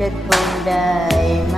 จะทนได้ไหม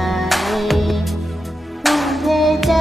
ทุ่มเทใจ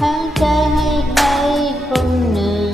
ทั้งใจให้ใครคนหนึ่ง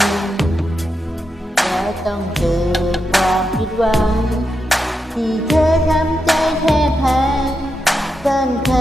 แล้วต้องเจอความผิดหวัง ที่เธอทำใจแทบพังซ่อนใคร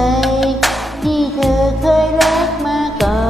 ที่เธอเคยรักมาก่อ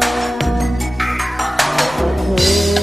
นเธอ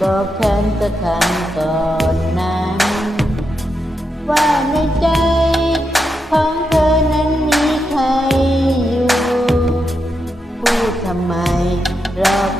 บอกฉันสักครั้งก่อนนั้น ว่าในใจ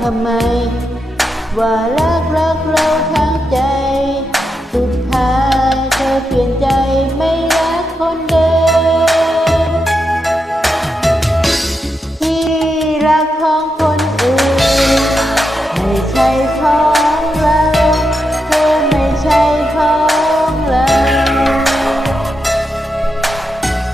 ทำไม ว่ารักรักเราทั้งใจ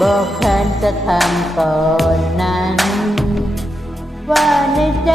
บอกแทนจะทำก่อนนั้น ว่าในใจ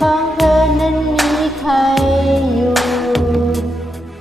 ของเธอนั้นมีใครอยู่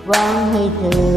หวังให้เธอ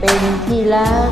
เป็นที่รัก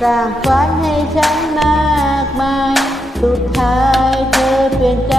สร้างฝันให้ฉันมากมาย สุดท้ายเธอเปลี่ยนใจ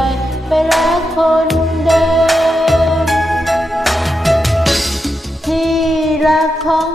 ไปรักคนเดิมที่รักของ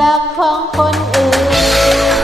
รักของคนอื่น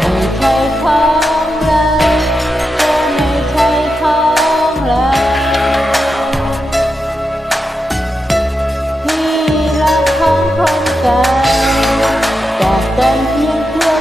ไม่ใช่ของเราเธไม่ใช่ของเราที่รักของคนเก่าจากกันเพียงเพื่อ